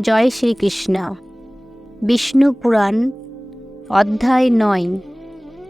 জয় শ্রীকৃষ্ণ। বিষ্ণু পুরাণ, অধ্যায় নয়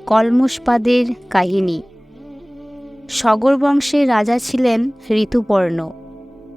কলমুষপাদের কাহিনী। সগর বংশের রাজা ছিলেন ঋতুপর্ণ,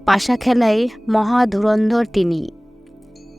পাশা খেলায় মহাধুরন্ধর তিনি।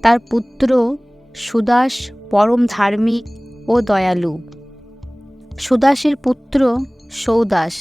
তার পুত্র সুদাস পরম ধার্মিক ও দয়ালু। সুদাসের পুত্র সৌদাস,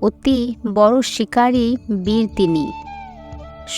অতি বড় শিকারী বীর তিনি।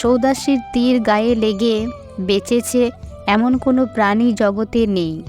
সৌদাসীর তীর গায়ে লেগে বেঁচেছে এমন কোনো প্রাণী জগতে নেই।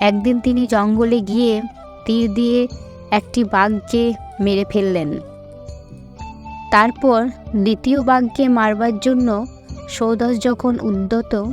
একদিন তিনি জঙ্গলে গিয়ে তীর দিয়ে একটি বাঘকে মেরে ফেললেন। তারপর দ্বিতীয় বাঘকে মারবার জন্য সৌদাস যখন উদ্যত,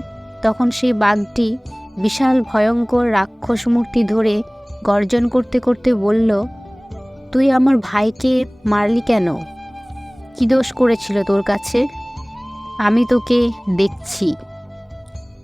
তখন সেই বাঘটি বিশাল ভয়ঙ্কর রাক্ষস মূর্তি ধরে গর্জন করতে করতে বলল, তুই আমার ভাইকে মারলি কেন? কী দোষ করেছিল তোর কাছে? আমি তোকে দেখছি।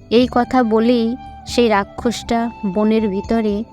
এই কথা বলেই সেই রাক্ষসটা বনের ভিতরে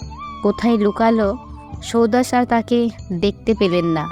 কোথায় লুকালো সৌদাস তাকে দেখতে পেলেন না।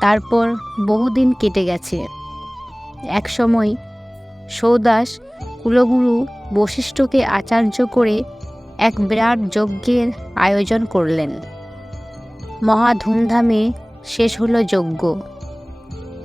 তারপর বহুদিন কেটে গেছে। এক সময় সৌদাস কুলগুরু বশিষ্ঠকে আচার্য করে এক বিরাট যজ্ঞের আয়োজন করলেন। মহা ধুমধামে শেষ হলো যজ্ঞ।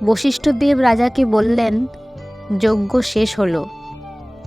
বশিষ্ঠদেব রাজাকে বললেন যজ্ঞ শেষ হলো।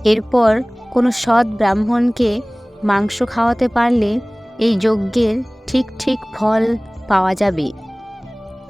এরপর কোনো সৎ ব্রাহ্মণকে মাংস খাওয়াতে পারলে এই যজ্ঞের ঠিক ঠিক ফল পাওয়া যাবে।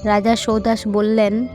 রাজা সৌদাস বললেন,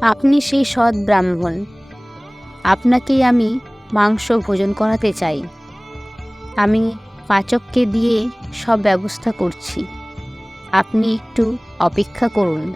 আপনি সেই সৎ ব্রাহ্মণ। আপনাকেই আমি মাংস ভোজন করাতে চাই। আমি পাচককে দিয়ে সব ব্যবস্থা করছি। আপনি একটু অপেক্ষা করুন।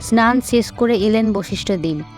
স্নান শেষ করে এলেন বশিষ্ঠদেব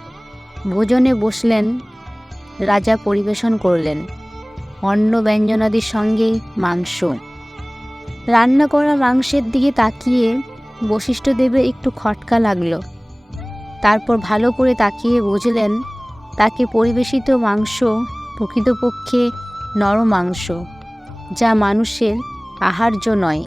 ভোজনে বসলেন, রাজা পরিবেশন করলেন। অন্ন ব্যঞ্জনাদির সঙ্গে মাংস। রান্না করা মাংসের দিকে তাকিয়ে বশিষ্ঠদেবের একটু খটকা লাগল। তারপর ভালো করে তাকিয়ে বুঝলেন, তাকে পরিবেশিত মাংস প্রকৃতপক্ষে নর মাংস, যা মানুষের আহার্য নয়।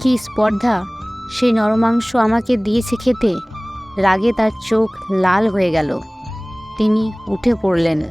কি স্পর্ধা, সেই নরমাংস আমাকে দিয়েছে খেতে। রাগে তার চোখ লাল হয়ে গেল। তিনি উঠে পড়লেন।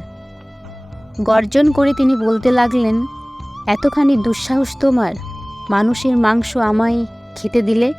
গর্জন করে তিনি বলতে লাগলেন, এতখানি দুঃসাহস তোমার। মানুষের মাংস আমায় খেতে দিলে?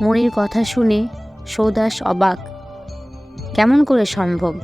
মনির কথা শুনে সৌদাস অবাক। কেমন করে সম্ভব?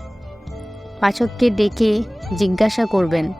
পাচককে ডেকে জিজ্ঞাসা করবেন,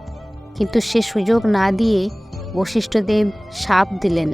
কিন্তু সে সুযোগ না দিয়ে বশিষ্ঠদেব সাপ দিলেন।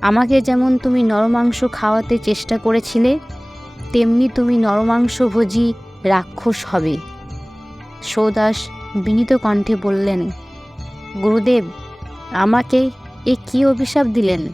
আমাকে যেমন তুমি নরমাংস খাওয়াতে চেষ্টা করেছিলে তেমনি তুমি নরমাংসভোজী রাক্ষস হবে। সৌদাস বিনীত কণ্ঠে বললেন, গুরুদেব, আমাকে এ কী অভিশাপ দিলেন?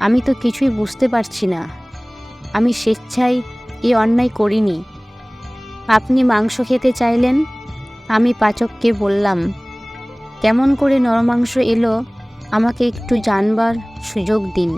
আমি তো কিছুই বুঝতে পারছি না। আমি স্বেচ্ছায় এ অন্যায় করিনি। আপনি মাংস খেতে চাইলেন? আমি পাচককে বললাম, কেমন করে নরমাংস এলো, আমাকে একটু জানবার সুযোগ দিন।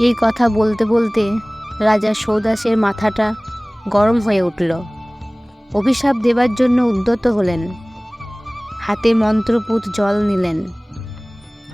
এই কথা বলতে বলতে রাজা সৌদাসের মাথাটা গরম হয়ে উঠল। অভিশাপ দেবার জন্য উদ্যত হলেন। হাতে মন্ত্রপুত জল নিলেন।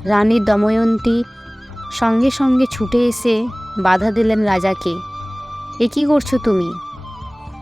রানী দময়ন্তী সঙ্গে সঙ্গে ছুটে এসে বাধা দিলেন রাজাকে। এ কী করছ তুমি?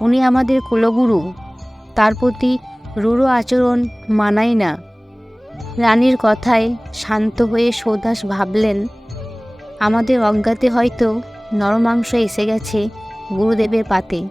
উনি আমাদের কুলগুরু। তার প্রতি রূঢ় আচরণ মানায় না। রানীর কথায় শান্ত হয়ে সৌদাস ভাবলেন, আমাদের অজ্ঞাতে হয়তো নরমাংস এসে গেছে গুরুদেবের পাতে।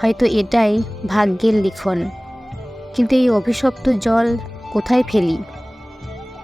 হয়তো এটাই ভাগ্যের লিখন। কিন্তু এই অভিশপ্ত জল কোথায় ফেলি?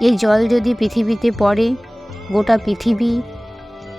এই জল যদি পৃথিবীতে পড়ে, গোটা পৃথিবী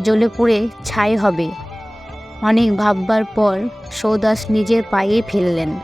জ্বলে পড়ে ছাই হবে। অনেক ভাববার পর সৌদাস নিজের পায়ে ফেললেন।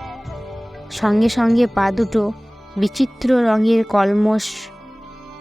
সঙ্গে সঙ্গে পা দুটো বিচিত্র রঙের কলমস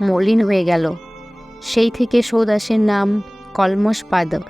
মলিন হয়ে গেল। সেই থেকে সৌদাসের নাম কলমস পাদক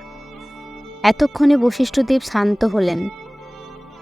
এতক্ষণে বশিষ্ঠদেব শান্ত হলেন।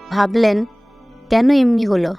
ভাবলেন, কেন এমনি হলো?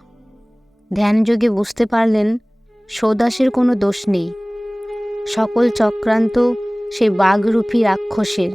ধ্যানযোগে বুঝতে পারলেন, সৌদাসের কোনো দোষ নেই। সকল চক্রান্ত সেই বাঘরূপী রাক্ষসের।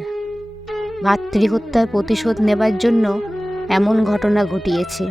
ভাতৃহত্যার প্রতিশোধ নেবার জন্য এমন ঘটনা ঘটিয়েছে।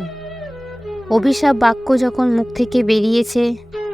অভিশাপ বাক্য যখন মুখ থেকে বেরিয়েছে,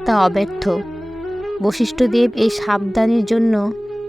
তা অব্যর্থ। বশিষ্ঠদেব এই সাবধানের জন্য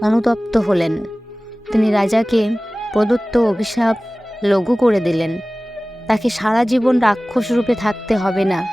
অনুতপ্ত হলেন। তিনি রাজাকে প্রদত্ত অভিশাপ লঘু করে দিলেন। তাকে সারা জীবন রাক্ষস রূপে থাকতে হবে না,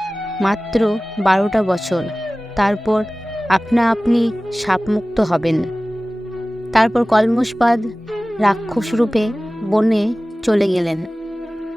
মাত্র বারোটা বছর। তারপর আপনা আপনি সাপমুক্ত হবেন। তারপর কলমসপাদ রাক্ষস রূপে বনে চলে গেলেন।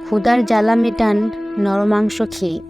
ক্ষুদার জ্বালা মেটান নরমাংস খেয়ে।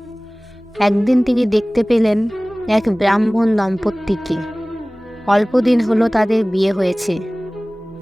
একদিন তিনি দেখতে পেলেন এক ব্রাহ্মণ দম্পতিকে। অল্পদিন হলো তাদের বিয়ে হয়েছে।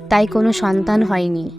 তাই কোনো সন্তান হয়নি।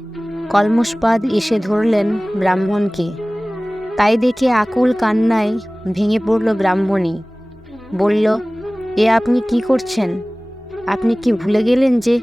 কলমসপাদ এসে ধরলেন ব্রাহ্মণকে। তাই দেখে আকুল কান্নায় ভেঙে পড়ল ব্রাহ্মণী বলল, এ আপনি কি করছেন? আপনি কি ভুলে গেলেন যে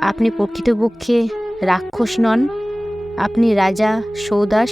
আপনি প্রকৃতপক্ষে রাক্ষস নন? আপনি রাজা, সৌদাস?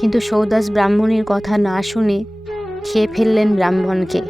কিন্তু সৌদাস ব্রাহ্মণীর কথা না শুনে খেয়ে ফেললেন ব্রাহ্মণকে।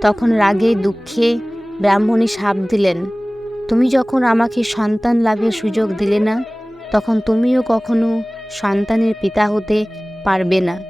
তখন রাগে, দুঃখে ব্রাহ্মণী সাপ দিলেন। তুমি যখন আমাকে সন্তান লাভের সুযোগ দিলে না, তখন তুমিও কখনো সন্তানের পিতা হতে পারবে না।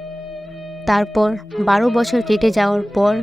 তারপর বারো বছর কেটে যাওয়ার পর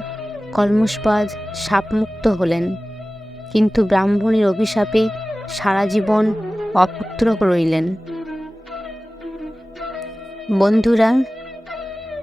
কলমসপাদ সাপমুক্ত হলেন। কিন্তু ব্রাহ্মণের অভিশাপে সারা জীবন অপুত্র রইলেন। বন্ধুরা,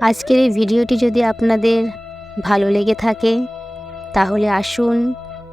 আজকের এই ভিডিওটি যদি আপনাদের ভালো লেগে থাকে, তাহলে আসুন